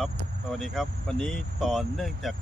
ครับสวัสดีครับ วันนี้ต่อเนื่องจาก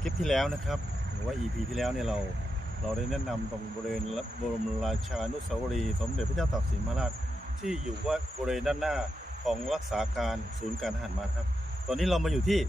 คลิปที่แล้วนะครับ หรือว่า EP ที่แล้วเนี่ยเราเราได้แนะนำตรงบริเวณบรมราชานุสาวรีย์สมเด็จพระเจ้าตากสินมหาราชที่อยู่ว่าบริเวณด้านหน้าของรักษาการศูนย์การทหารมาครับ ตอนนี้เรามาอยู่ที่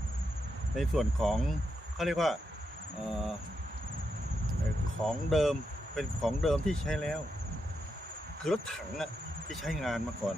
ในส่วนของเขาเรียกว่าออของเดิมเป็นของเดิมที่ใช้แล้ว คือรถถังอะที่ใช้งานมาก่อน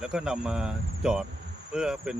แล้วก็นำมาจอด เพื่อเป็น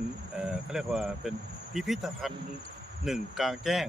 เขาเรียกว่าเป็นพิพิธภัณฑ์หนึ่งกลางแจ้ง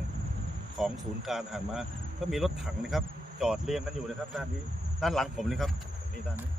ของศูนย์การทหารมาก็มีรถถังนะครับ จอดเรียงกันอยู่นะครับด้านนี้ด้านหลังผมนี่ครับนี่ด้านนี้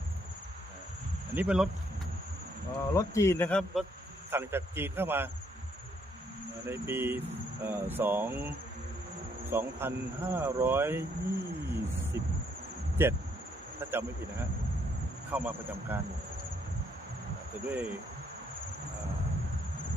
อันนี้เป็นรถรถจีนนะครับรถสั่งจากจีนเข้ามา ในปีสองสองพันห้าร้อยยี่สิบเจ็ดถ้าจำไม่ผิดนะฮะเข้ามาประจำการแต่ด้วย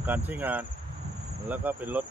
การใช้งาน แล้วก็เป็นรถ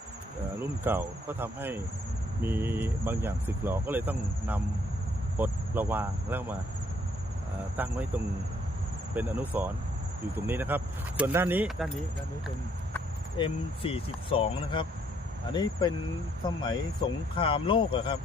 รุ่นเก่าก็ทำให้มีบางอย่างสึกหรอก็เลยต้องนำปลดระวางแล้วมาตั้งไว้ตรงเป็นอนุสรณ์อยู่ตรงนี้นะครับ ส่วนด้านนี้ด้านนี้ด้านนี้เป็น M42 นะครับ อันนี้เป็นสมัยสงครามโลกอะครับ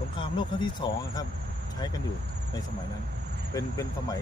สงครามโลกครั้งที่สองครับ ใช้กันอยู่ในสมัยนั้น เป็นเป็นสมัย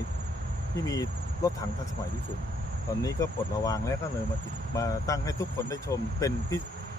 ที่มีรถถังทันสมัยที่สุด ตอนนี้ก็ปลดระวางแล้วก็เลยมาติดมาตั้งให้ทุกคนได้ชมเป็นพิ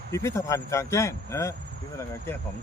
พิพิธภัณฑ์กลางแจ้งนะพิพิธภัณฑ์กลางแจ้งของ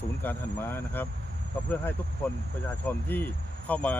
ศูนย์การหันม้านะครับ ก็เพื่อให้ทุกคนประชาชนที่เข้ามา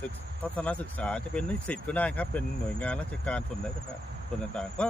ศึกทัศนศึกษาจะเป็นนิสิตก็ได้ครับ เป็นหน่วยงานราชการส่วนไหนก็ได้ส่วนต่างๆ ก็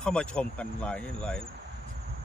เข้ามาชมกันหลายหลาย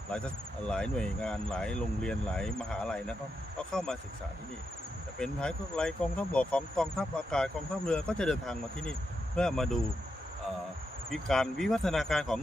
หลายหลายหน่วยงานหลายโรงเรียนหลายมหาลัยนะครับก็เข้ามาศึกษาที่นี่จะเป็นหลายกองทัพบกของกองทัพอากาศกองทัพเรือก็จะเดินทางมาที่นี่ พื่อมาดูเอ่อวิการวิวัฒนาการของ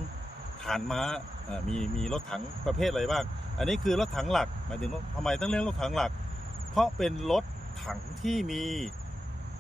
ฐานม้าเอ่อมีมีรถถังประเภทอะไรบ้าง อันนี้คือรถถังหลักหมายถึงว่าทำไมต้องเรียกรถถังหลัก เพราะเป็นรถถังที่มี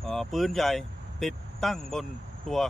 เอ่อปืนใหญ่ติดตั้งบนตัว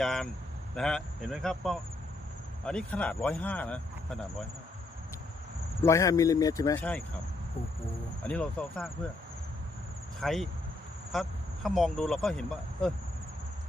ยานนะฮะเห็นไหมครับก็อันนี้ขนาด105นะขนาด105ร้อยห้ามิลลิเมตรใช่ไหมใช่ครับโอ้โหอันนี้เราสร้างเพื่อ ใช้ถ้าถ้ามองดูเราก็เห็นว่า เออ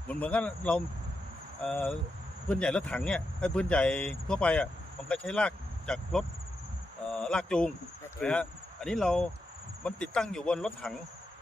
เหมือนเหมือนกับเราเอ่อปืนใหญ่รถถังเนี่ยไอ้ปืนใหญ่ทั่วไปอะมันก็ใช้ลากจากรถเอ่อลากจูงนะฮะอันนี้เรา มันติดตั้งอยู่บนรถถัง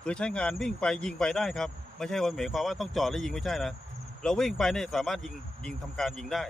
คือใช้งานวิ่งไปยิงไปได้ครับ ไม่ใช่ว่าหมายความว่าต้องจอดแล้วยิงไม่ใช่นะเราวิ่งไปเนี่ยสามารถยิงยิงทำการยิงได้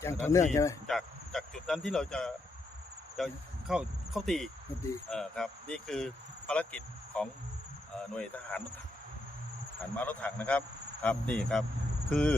อย่างต่อเนื่องใช่ไหมจากจากจุดนั้นที่เราจะจะเข้าเข้าตีครับดีเออครับนี่คือภารกิจของเอ่อหน่วยทหารรถถังทหารม้ารถถังนะครับ ครับนี่ครับคือ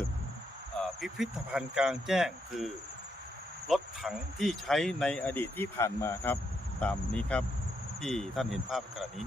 พิพิธภัณฑ์กลางแจ้งคือรถถังที่ใช้ในอดีตที่ผ่านมาครับ ตามนี้ครับที่ท่านเห็นภาพขณะนี้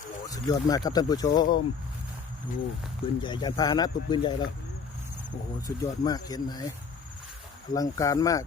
โอ้สุดยอดมากครับท่านผู้ชม ดูปืนใหญ่ยานพาหนะปืนใหญ่เราโอ้โหสุดยอดมากเห็นไหมอลังการมาก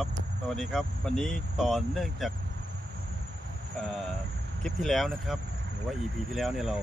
ครับ สวัสดีครับ วันนี้ต่อเนื่องจากคลิปที่แล้วนะครับ หรือว่า EP ที่แล้วเนี่ยเรา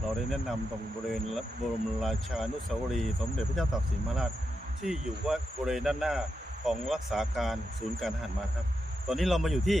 เราได้แนะนำตรงบริเวณบรมราชานุสาวรีย์สมเด็จพระเจ้าตากสินมหาราชที่อยู่ว่าบริเวณด้านหน้าของรักษาการศูนย์การทหารมาครับ ตอนนี้เรามาอยู่ที่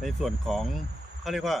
ในส่วนของเขาเรียกว่า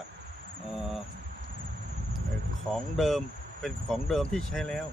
ออของเดิมเป็นของเดิมที่ใช้แล้ว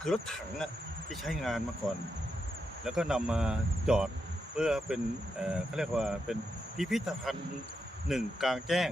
คือรถถังอะที่ใช้งานมาก่อน แล้วก็นำมาจอดเพื่อเป็นเขาเรียกว่าเป็นพิพิธภัณฑ์หนึ่งกลางแจ้ง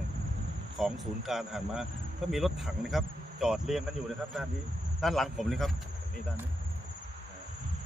ของศูนย์การทหารมาก็มีรถถังนะครับ จอดเรียงกันอยู่นะครับด้านนี้ด้านหลังผมนี่ครับนี่ด้านนี้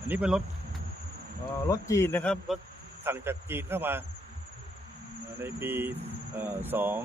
อันนี้เป็นรถรถจีนนะครับรถสั่งจากจีนเข้ามาเอ่อในปีเอ่อสอง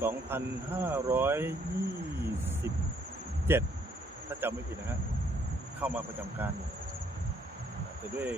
2527ถ้าจำไม่ผิดนะฮะเข้ามาประจำการ แต่ด้วย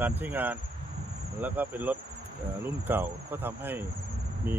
การใช้งานแล้วก็เป็นรถรุ่นเก่าก็ทำให้มี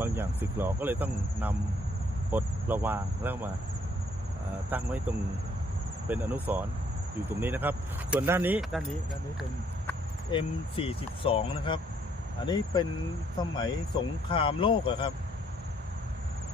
บางอย่างสึกหรอก็เลยต้องนำปลดระวางแล้วมาตั้งไว้ตรงเป็นอนุสรณ์อยู่ตรงนี้นะครับ ส่วนด้านนี้ด้านนี้ด้านนี้เป็น M42 นะครับ อันนี้เป็นสมัยสงครามโลกอะครับ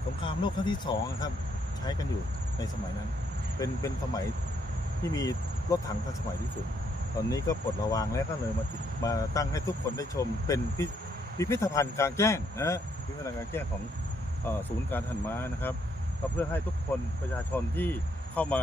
สงครามโลกครั้งที่สองครับ ใช้กันอยู่ในสมัยนั้น เป็นเป็นสมัย ที่มีรถถังทันสมัยที่สุด ตอนนี้ก็ปลดระวางแล้วก็เลยมาติดมาตั้งให้ทุกคนได้ชมเป็นพิพิพิธภัณฑ์กลางแจ้งนะฮะพิพิธภัณฑ์กลางแจ้งของศูนย์การหันม้านะครับ ก็เพื่อให้ทุกคนประชาชนที่เข้ามา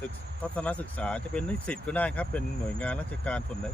ศึกทัศนศึกษาจะเป็นนิสิตก็ได้ครับ เป็นหน่วยงานราชการส่วนไหน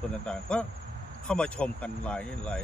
ส่วนต่างๆ ก็เข้ามาชมกันหลายหลาย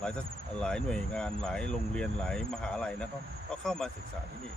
หลายหลายหน่วยงานหลายโรงเรียนหลายมหาลัยนะครับก็เข้ามาศึกษาที่นี่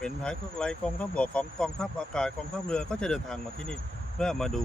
เป็นมหาวิทยาลัยกองทัพบกของกองทัพอากาศกองทัพเรือก็จะเดินทางมาที่นี่ เพื่อมาดู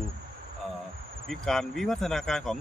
เอ่อวิการวิวัฒนาการของ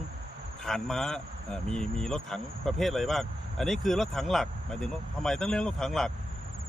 ฐานม้าเอ่อมีมีรถถังประเภทอะไรบ้าง อันนี้คือรถถังหลัก หมายถึงว่าทำไมต้องเรียกรถถังหลัก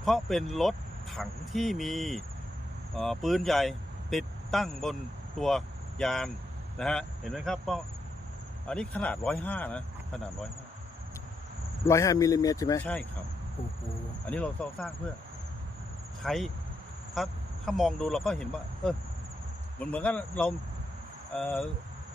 เพราะเป็นรถถังที่มีเอ่อปืนใหญ่ติดตั้งบนตัวยานนะฮะ เห็นไหมครับก็อันนี้ขนาด105นะ ขนาด105ร้อยห้ามิลลิเมตรใช่ไหมใช่ครับโอ้โหอันนี้เราสร้างเพื่อ ใช้ถ้าถ้ามองดูเราก็เห็นว่า เออเหมือนเหมือนกับเราเอ่อ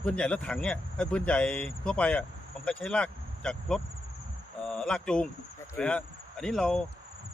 ปืนใหญ่รถถังเนี่ยไอ้ปืนใหญ่ทั่วไปอะมันก็ใช้ลากจากรถเอ่อลากจูงนะฮะอันนี้เรา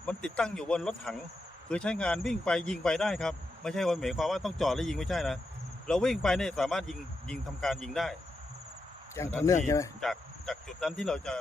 มันติดตั้งอยู่บนรถถัง คือใช้งานวิ่งไปยิงไปได้ครับ ไม่ใช่ว่าหมายความว่าต้องจอดแล้วยิงไม่ใช่นะเราวิ่งไปเนี่ยสามารถยิงยิงทำการยิงได้ อย่างต่อเนื่องใช่ไหมจากจากจุดนั้นที่เราจะ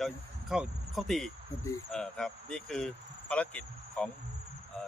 จะเข้าเข้าตีครับดี เออครับ นี่คือ ภารกิจของ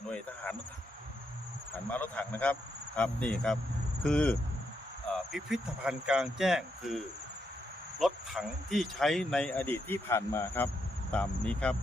หน่วยทหารรถถังทหารม้ารถถังนะครับครับนี่ครับคืออพิพิธภัณฑ์กลางแจ้งคือรถถังที่ใช้ในอดีตที่ผ่านมาครับ ตามนี้ครับ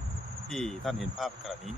ที่ท่านเห็นภาพขณะนี้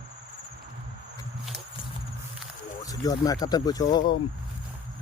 โอ้สุดยอดมากครับท่านผู้ชม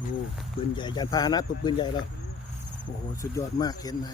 ดูปืนใหญ่ยานพาหนะปืนใหญ่เราโอ้โหสุดยอดมากเห็นไหม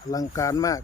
อลังการมาก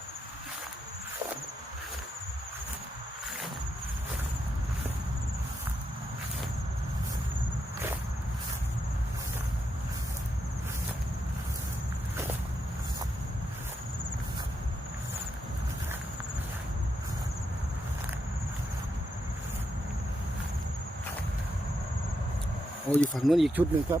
อ้อยู่ฝั่งนู้นอีกชุดหนึ่งครับ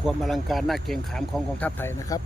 ความอลังการน่าเกรงขามของกองทัพไทยนะครับ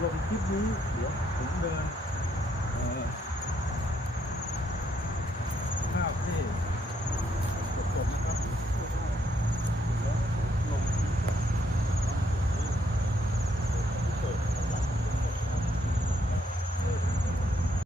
คลิปนี้เดี๋ยวผมเดินภาพที่สดๆนะครับแล้วลง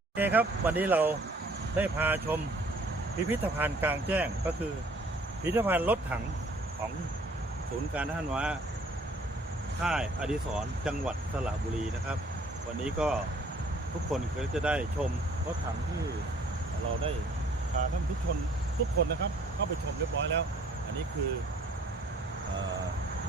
โอเคครับ วันนี้เราได้พาชมพิพิธภัณฑ์กลางแจ้งก็คือ พิพิธภัณฑ์รถถังของศูนย์การทหารม้า ค่ายอดิศรจังหวัดสระบุรีนะครับ วันนี้ก็ทุกคนก็จะได้ชมรถถังที่เราได้พาท่านผู้ชมทุกคนนะครับ เข้าไปชมเรียบร้อยแล้ว อันนี้คืออ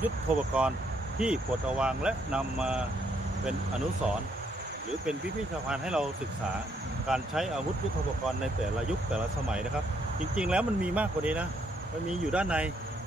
ยุทธโภกรณ์ที่ปลดระวางและนำมาเป็นอนุสรณ์หรือเป็นพิพิธภัณฑ์ให้เราศึกษาการใช้อาวุธยุทโธปกรณ์ในแต่ละยุคแต่ละสมัยนะครับ จริงๆแล้วมันมีมากกว่านี้นะ มันมีอยู่ด้านใน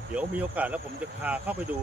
เดี๋ยวมีโอกาสแล้วผมจะพาเข้าไปดู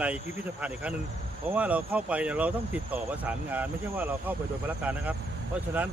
ในพิพิธภัณฑ์อีกครั้งหนึ่งเพราะว่าเราเข้าไปเนี่ยเราต้องติดต่อประสานงาน ไม่ใช่ว่าเราเข้าไปโดยพลการนะครับ เพราะฉะนั้น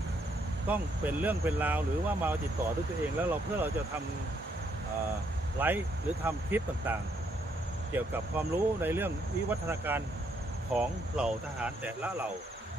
ต้องเป็นเรื่องเป็นราวหรือว่ามาติดต่อด้วยตัวเอง แล้วเราเพื่อเราจะทำไลฟ์หรือทำคลิปต่างๆ เกี่ยวกับความรู้ในเรื่องวิวัฒนาการของเหล่าทหารแต่ละเหล่า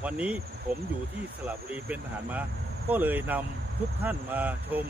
วันนี้ผมอยู่ที่สระบุรีเป็นทหารม้าก็เลยนำทุกท่านมาชม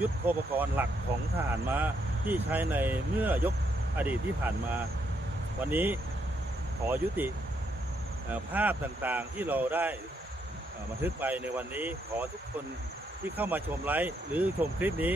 ยุทธโภคกรณ์หลักของทหารม้าที่ใช้ในเมื่อยกอดีตที่ผ่านมา วันนี้ขอยุติภาพต่างๆที่เราได้บันทึกไปในวันนี้ขอทุกคนที่เข้ามาชมไลฟ์หรือชมคลิปนี้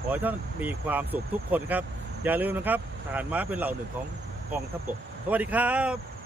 ขอให้ท่านมีความสุขทุกคนครับ อย่าลืมนะครับทหารม้าเป็นเหล่าหนึ่งของกองทัพบก สวัสดีครับ